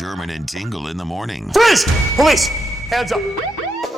Sherman and Tingle in the morning. Freeze! Police! Hands up!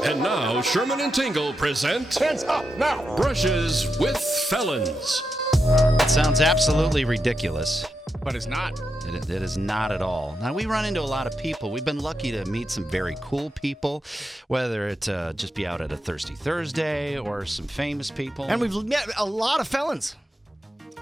And now, Sherman and Tingle present Hands up now! Brushes with Felons. It sounds absolutely ridiculous. But it's not. It, it is not at all. Now, we run into a lot of people. We've been lucky to meet some very cool people, whether it uh, just be out at a Thirsty Thursday or some famous people. And we've met a lot of felons.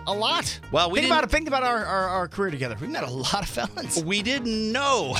A lot. Well, we think about it. didn't- Think about our, our, our career together. We've met a lot of felons. we didn't know,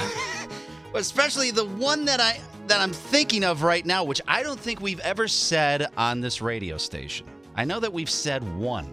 especially the one that I that I'm thinking of right now, which I don't think we've ever said on this radio station. I know that we've said one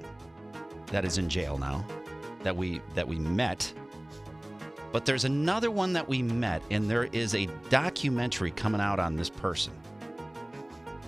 that is in jail now, that we that we met. But there's another one that we met, and there is a documentary coming out on this person.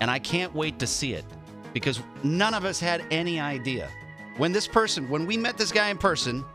And I can't wait to see it because none of us had any idea. When this person, when we met this guy in person,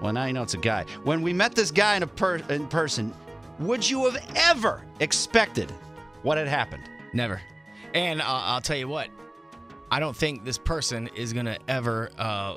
well, now you know it's a guy. When we met this guy in, a per- in person, would you have ever expected what had happened? Never. And uh, I'll tell you what. I don't think this person is gonna ever uh,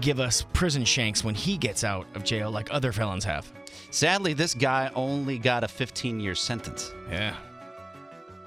give us prison shanks when he gets out of jail, like other felons have. Sadly, this guy only got a 15 year sentence. Yeah.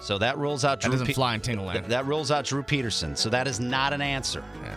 So that rules out That Drew doesn't Pe- fly in Tingle Th- that rules out Drew Peterson. So that is not an answer. Yeah.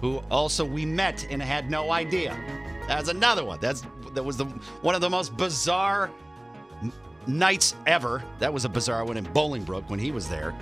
Who also we met and had no idea. That's another one. That's that was the one of the most bizarre nights ever. That was a bizarre one in Bolingbrook when he was there.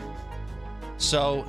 So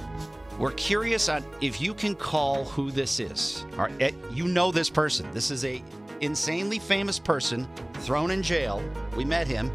we're curious on if you can call who this is. Or eh, you know this person. This is a insanely famous person thrown in jail. We met him.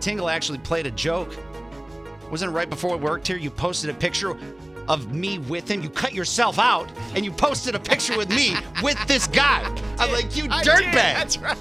Tingle actually played a joke. Wasn't it right before we worked here? You posted a picture of me with him. You cut yourself out and you posted a picture with me with this guy. I'm like, you dirtbag. That's right.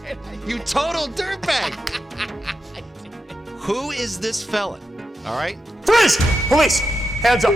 You total dirtbag. Who is this felon? All right. Freeze! Police! Hands up!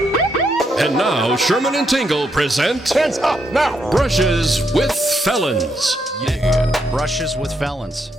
And now, Sherman and Tingle present Hands up now! Brushes with Felons. Yeah. Brushes with felons.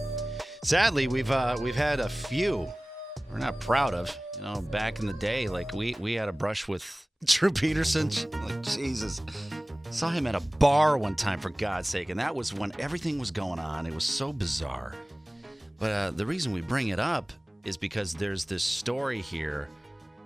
Sadly, we've uh, we've had a few. We're not proud of. You know, back in the day, like we we had a brush with Drew Peterson. Like Jesus, saw him at a bar one time for God's sake, and that was when everything was going on. It was so bizarre. But uh, the reason we bring it up is because there's this story here,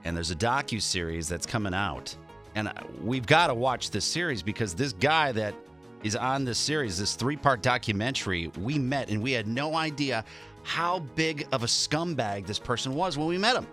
and there's a docu series that's coming out, and uh, we've got to watch this series because this guy that is on this series, this three-part documentary, we met and we had no idea how big of a scumbag this person was when we met him.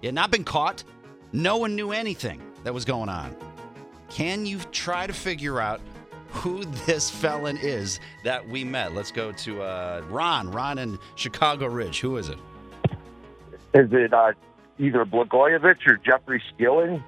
He had not been caught. No one knew anything that was going on. Can you try to figure out who this felon is that we met? Let's go to uh, Ron. Ron in Chicago Ridge. Who is it? Is it uh, either Blagojevich or Jeffrey Skilling?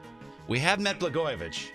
We have met Blagojevich.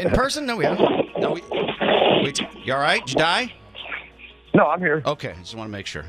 In person? No, we haven't. No, we, wait, you all right? Did you die? No, I'm here. Okay, just want to make sure.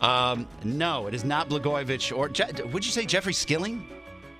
Um, no, it is not Blagojevich or Je- would you say Jeffrey Skilling?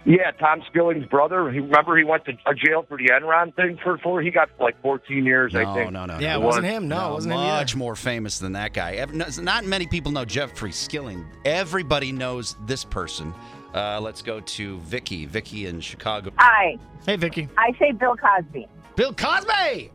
Yeah, Tom Skilling's brother. He remember he went to jail for the Enron thing for for he got like 14 years, I think. no, no. no. Yeah, no. it wasn't him. No, it wasn't him much more famous than that guy. Not many people know Jeffrey Skilling. Everybody knows this person. Uh, let's go to Vicky. Vicky in Chicago. Hi, Hey, Vicky. I say Bill Cosby. Bill Cosby.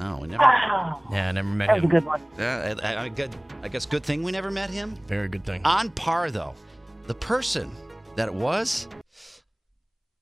No, we never. Oh, Yeah, I never met that was a him. good one. Uh, I, I, I, good- I guess good thing we never met him. Very good thing. On par though, the person that it was,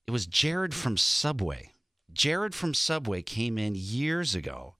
it was Jared from Subway. Jared from Subway came in years ago,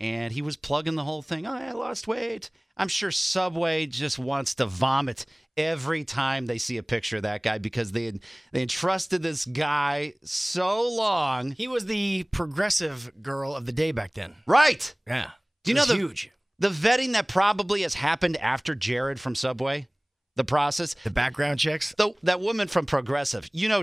and he was plugging the whole thing. Oh, I lost weight. I'm sure Subway just wants to vomit every time they see a picture of that guy because they had, they entrusted this guy so long. He was the progressive girl of the day back then. Right. Yeah. Do you know the- huge? The vetting that probably has happened after Jared from Subway, the process. The background checks. The, that woman from Progressive, you know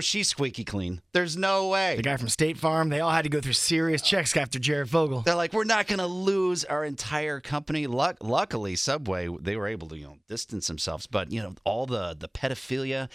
she's squeaky clean. There's no way. The guy from State Farm, they all had to go through serious checks after Jared Fogle. They're like, we're not going to lose our entire company. Luck, luckily, Subway they were able to you know distance themselves, but you know all the the pedophilia,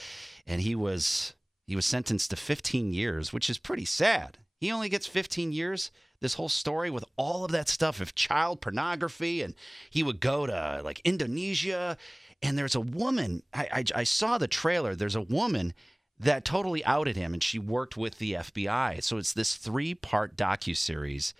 and he was he was sentenced to 15 years, which is pretty sad. He only gets 15 years. This whole story with all of that stuff of child pornography, and he would go to like Indonesia, and there's a woman. I, I, I saw the trailer. There's a woman that totally outed him, and she worked with the FBI. So it's this three part docu series,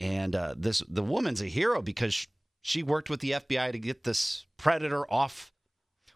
and uh, this the woman's a hero because she worked with the FBI to get this predator off.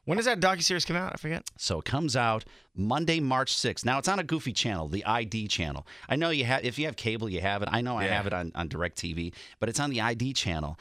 When does that docuseries come out? I forget. So it comes out Monday, March 6th. Now it's on a goofy channel, the ID channel. I know you have if you have cable, you have it. I know I have it on, on DirecTV, but it's on the ID channel.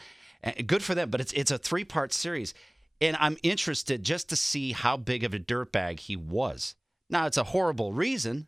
Good for them, but it's it's a three part series. And I'm interested just to see how big of a dirtbag he was. Now it's a horrible reason,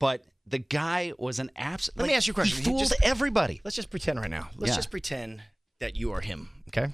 but the guy was an absolute. Let me ask you a question. He fooled just- everybody. Let's just pretend right now. Let's Yeah. just pretend that you are him, okay?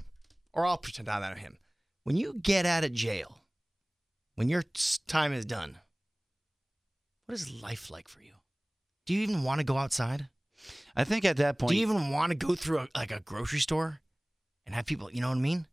Or I'll pretend I'm him. When you get out of jail, when your time is done, what is life like for you? Do you even want to go outside? I think at that point, Do you even want to go through a, like a grocery store and have people? You know what I mean?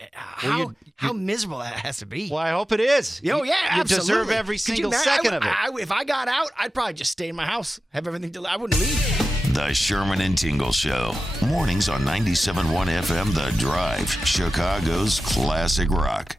Like eh, Well, how you- how miserable that has to be. well, I hope it is. Yo, You- yeah, you absolutely. deserve every Could you single imagine- I second would- of it. I- if I got out, I'd probably just stay in my house, have everything. Del- I wouldn't leave. The Sherman and Tingle Show. Mornings on 97.1 FM The Drive, Chicago's classic rock.